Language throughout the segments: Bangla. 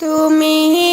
তুমি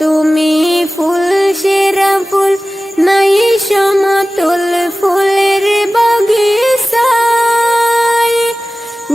তুমি ফুল, সেরা ফুল, নাই সমতুল ফুলের বাগিচায়।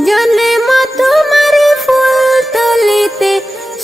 জন্ম তোমার ফুল তলিতে,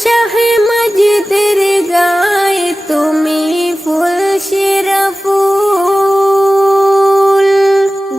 শাহে মসজিদের গায়ে তুমি ফুল, সেরা ফুল।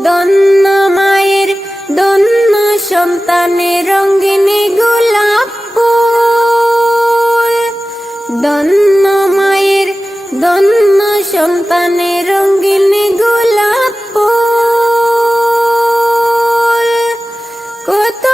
দন্ন মায়ের, দন্ন সন্তানের রঙিন দন্য সন্তানে রঙ্গিন গোলাপ কত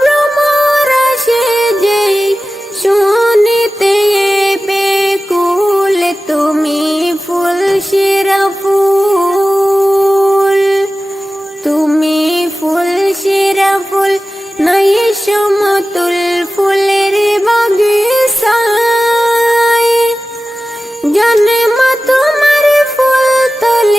ভ্রমর আসে যে শুনিতে বেকুল তুমি ফুল শিরা ফুল। তুমি ফুল শিরা ফুল, নাই সম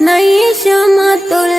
naisha matul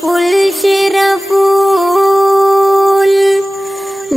ফুল সেরা ফুল।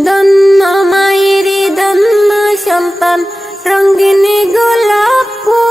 দন্ন মায়ের দন্ন সন্তান রঙ্গিনী গোলাপ ফুল।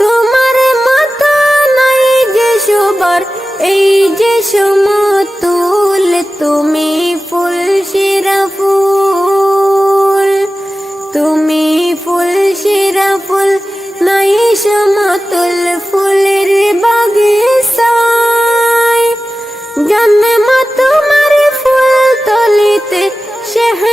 তোমার মাথা নাই যে সবার এই যে সমতুল তুমি ফুল সেরা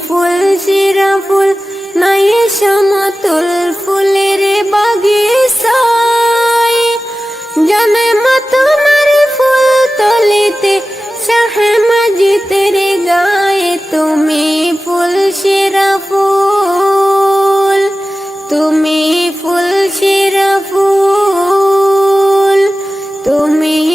ফুল শিরা ফুল নাই সমতুল ফুলের বাগিয়ে